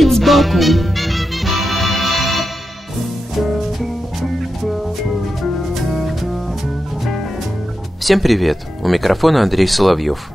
Вид сбоку Всем привет! У микрофона Андрей Соловьев.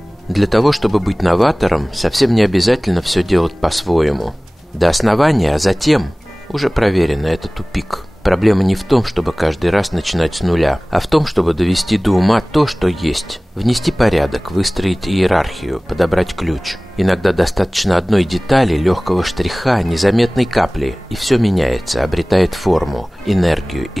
Для того, чтобы быть новатором, совсем не обязательно все делать по-своему. До основания, а затем, уже проверено, это тупик. Проблема не в том, чтобы каждый раз начинать с нуля, а в том, чтобы довести до ума то, что есть. Внести порядок, выстроить иерархию, подобрать ключ. Иногда достаточно одной детали, легкого штриха, незаметной капли, и все меняется, обретает форму, энергию и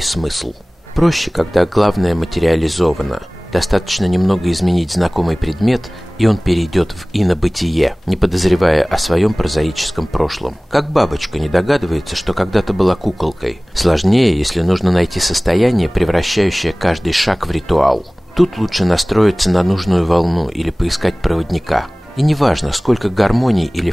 смысл. Проще, когда главное материализовано. Достаточно немного изменить знакомый предмет, и он перейдет в инобытие, не подозревая о своем прозаическом прошлом. Как бабочка не догадывается, что когда-то была куколкой. Сложнее, если нужно найти состояние, превращающее каждый шаг в ритуал. Тут лучше настроиться на нужную волну или поискать проводника. И неважно, сколько гармоний или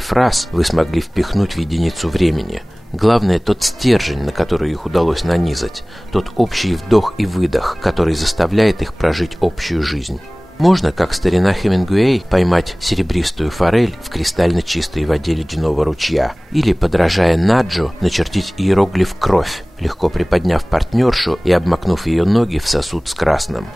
фраз вы смогли впихнуть в единицу времени. Главное тот стержень, на который их удалось нанизать, тот общий вдох и выдох, который заставляет их прожить общую жизнь. Можно, как старина Хемингуэй, поймать серебристую форель в кристально чистой воде ледяного ручья, или, подражая Наджу, начертить иероглиф «кровь», легко приподняв партнершу и обмакнув ее ноги в сосуд с красным.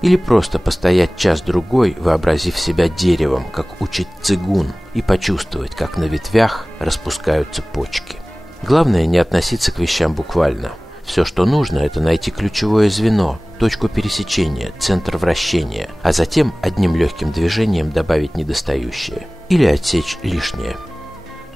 Или просто постоять час-другой, вообразив себя деревом, как учит цигун, и почувствовать, как на ветвях распускаются почки. Главное не относиться к вещам буквально. Все, что нужно, это найти ключевое звено, точку пересечения, центр вращения, а затем одним легким движением добавить недостающее. Или отсечь лишнее.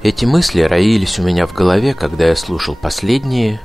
Эти мысли роились у меня в голове, когда я слушал последние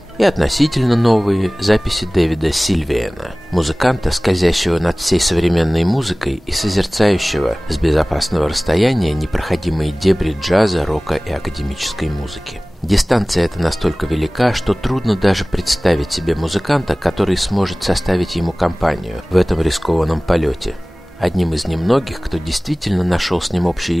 и относительно новые записи Дэвида Сильвиена, музыканта, скользящего над всей современной музыкой и созерцающего с безопасного расстояния непроходимые дебри джаза, рока и академической музыки. Дистанция эта настолько велика, что трудно даже представить себе музыканта, который сможет составить ему компанию в этом рискованном полете. Одним из немногих, кто действительно нашел с ним общий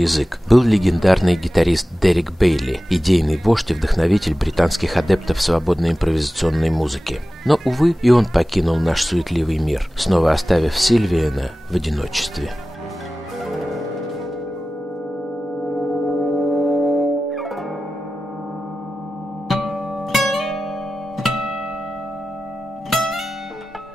язык, был легендарный гитарист Дерек Бейли, идейный вождь и вдохновитель британских адептов свободной импровизационной музыки. Но, увы, и он покинул наш суетливый мир, снова оставив Сильвиена в одиночестве.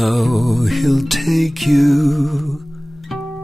Know he'll take you,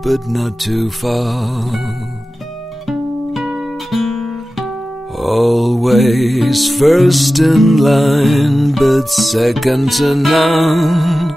but not too far. Always first in line, but second to none.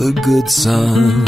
The good son,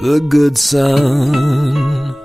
the good son.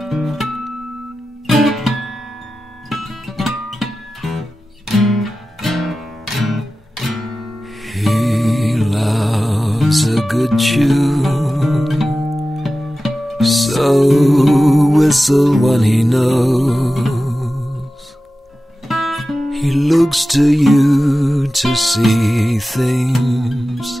To you to see things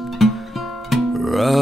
right.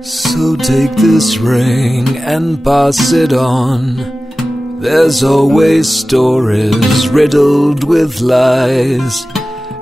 So take this ring and pass it on. There's always stories riddled with lies.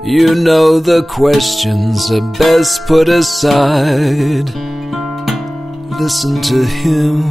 You know the questions are best put aside. Listen to him.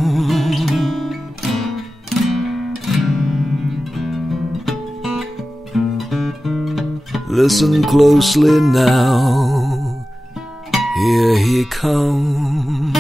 Listen closely now. Here he comes.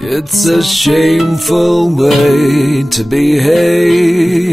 It's a shameful way to behave.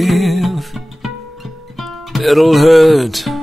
It'll hurt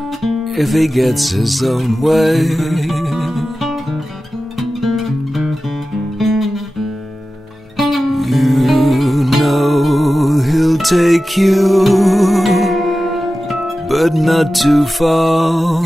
if he gets his own way. You know he'll take you, but not too far.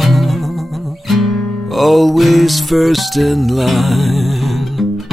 Always first in line,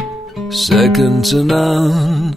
second to none.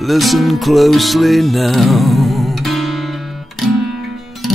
Listen closely now.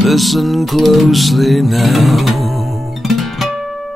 Listen closely now.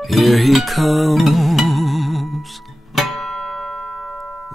Here he comes,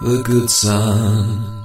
the good son.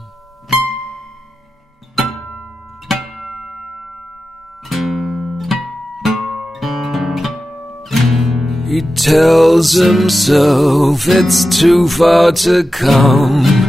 He tells himself it's too far to come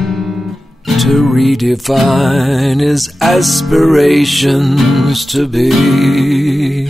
to redefine his aspirations to be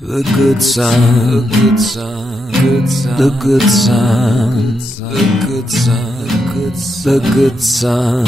the good son, the good son, the good son, the good son, the good son.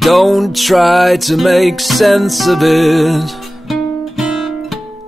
Don't try to make sense of it.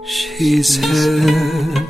She's here.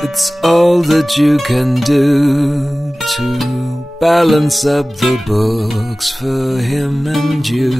It's all that you can do to balance up the books for him and you.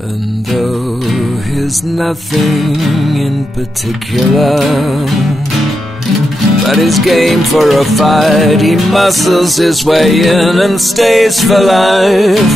And though he's nothing in particular, but he's game for a fight, he muscles his way in and stays for life.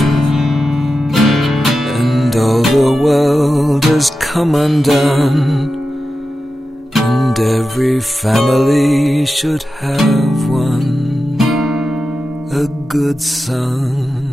And all the world has come undone, and every family should have one, a good son.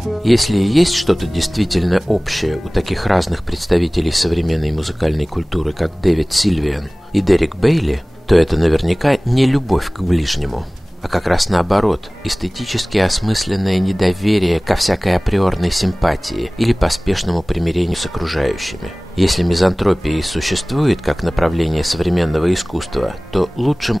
Если и есть что-то действительно общее у таких разных представителей современной музыкальной культуры, как Дэвид Сильвиан и Дерек Бейли, то это наверняка не любовь к ближнему, а как раз наоборот, эстетически осмысленное недоверие ко всякой априорной симпатии или поспешному примирению с окружающими. Если мизантропия и существует как направление современного искусства, то лучшим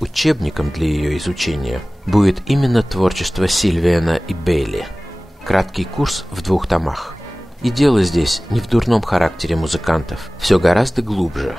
учебником для ее изучения будет именно творчество Сильвиана и Бейли – Краткий курс в двух томах. И дело здесь не в дурном характере музыкантов, все гораздо глубже.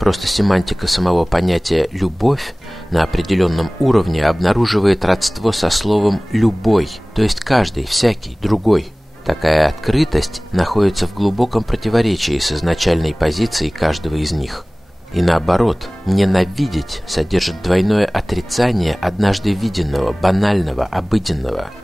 Просто семантика самого понятия «любовь» на определенном уровне обнаруживает родство со словом «любой», то есть каждый, всякий, другой. Такая открытость находится в глубоком противоречии с изначальной позицией каждого из них. И наоборот, ненавидеть содержит двойное отрицание однажды виденного, банального, обыденного –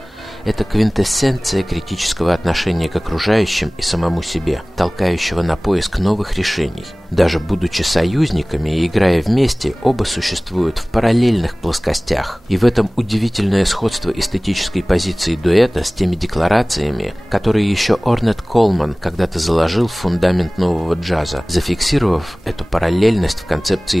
это квинтэссенция критического отношения к окружающим и самому себе, толкающего на поиск новых решений. Даже будучи союзниками и играя вместе, оба существуют в параллельных плоскостях. И в этом удивительное сходство эстетической позиции дуэта с теми декларациями, которые еще Орнет Колман когда-то заложил в фундамент нового джаза, зафиксировав эту параллельность в концепции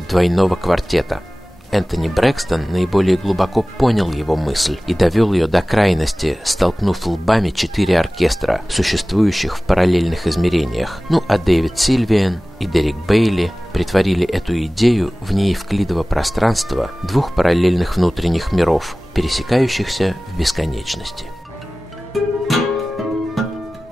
двойного квартета. Энтони Брэкстон наиболее глубоко понял его мысль и довел ее до крайности, столкнув лбами четыре оркестра, существующих в параллельных измерениях. Ну а Дэвид Сильвиан и Дерек Бейли притворили эту идею в неевклидово пространство двух параллельных внутренних миров, пересекающихся в бесконечности.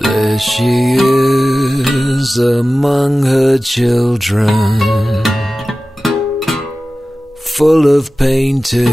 There she is among her children, full of paintings.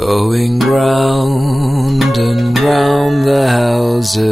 Going round and round the houses,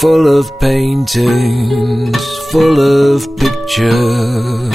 full of paintings, full of pictures.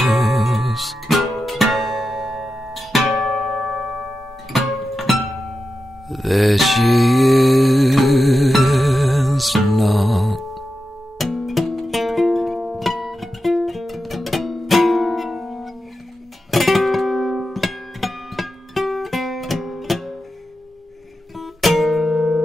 There she is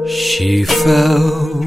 She fell,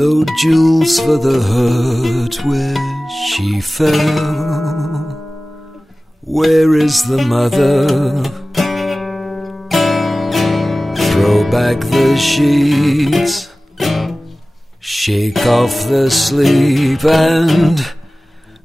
no jewels for the hurt where she fell. Where is the mother? Throw back the sheets, shake off the sleep, and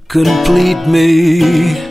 complete me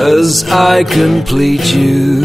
as I complete you.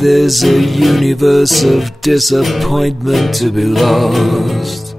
There's a universe of disappointment to be lost.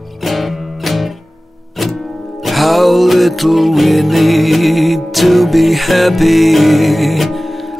How little we need to be happy.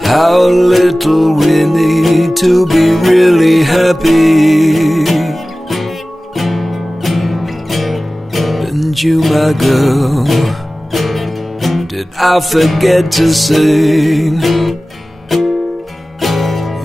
How little we need to be really happy. And you, my girl, did I forget to sing?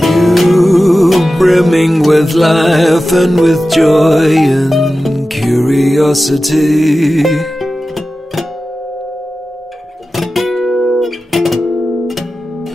You brimming with life and with joy and curiosity.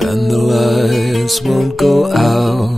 and the lights won't go out.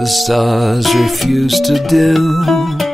The stars refuse to dim.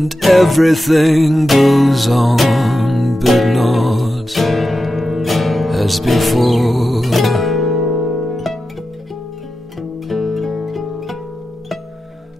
And everything goes on, but not as before.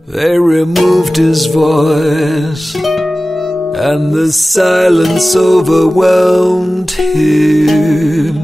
They removed his voice and the silence overwhelmed him.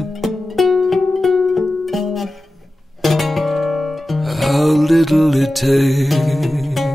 How little it takes.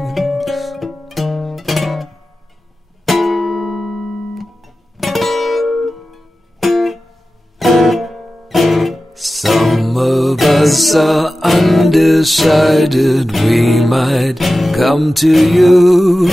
Undecided. We might come to you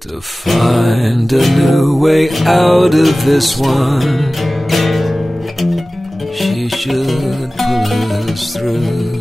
to find a new way out of this one. She should pull us through.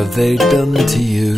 Have they done to you?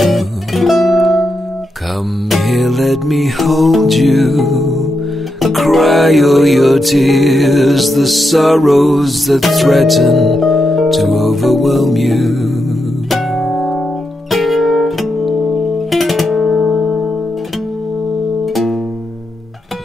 Come here, let me hold you. Cry all your tears, the sorrows that threaten to overwhelm you.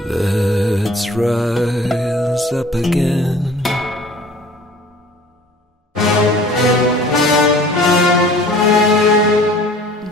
Let's rise up again.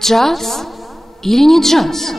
Джаз или не джаз?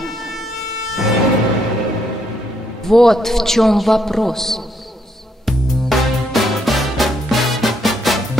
Вот в чем вопрос.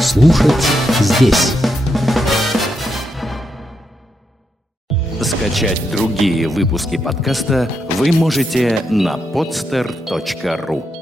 Слушать здесь. Скачать другие выпуски подкаста вы можете на podster.ru